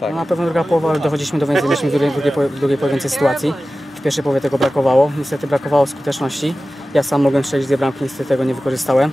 Tak. No, na pewno druga połowa dochodziliśmy do więcej, mieliśmy w drugiej, w drugiej, połowie- więcej sytuacji. W pierwszej połowie tego brakowało, niestety brakowało skuteczności. Ja sam mogłem strzelić dwie bramki, niestety tego nie wykorzystałem.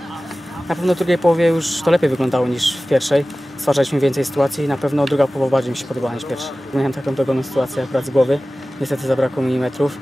Na pewno w drugiej połowie już to lepiej wyglądało niż w pierwszej. Stwarzaliśmy więcej sytuacji i na pewno druga połowa bardziej mi się podobała niż pierwsza. Miałem taką dogodną sytuację akurat z głowy. Niestety zabrakło milimetrów.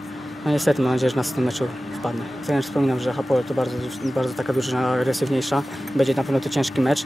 No niestety mam nadzieję, że na następnym meczu wpadnę. Trener wspominam, że Hapoel to bardzo, bardzo taka drużyna agresywniejsza. Będzie na pewno to ciężki mecz,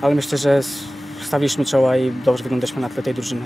ale myślę, że stawiliśmy czoła i dobrze wyglądaliśmy na tle tej drużyny.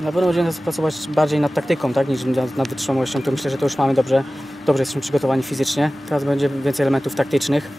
Na pewno będziemy pracować bardziej nad taktyką, tak, niż nad, nad wytrzymałością. To myślę, że to już mamy dobrze, dobrze jesteśmy przygotowani fizycznie. Teraz będzie więcej elementów taktycznych,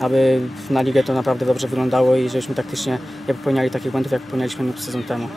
aby na ligę to naprawdę dobrze wyglądało i żebyśmy taktycznie nie popełniali takich błędów, jak popełnialiśmy sezon temu.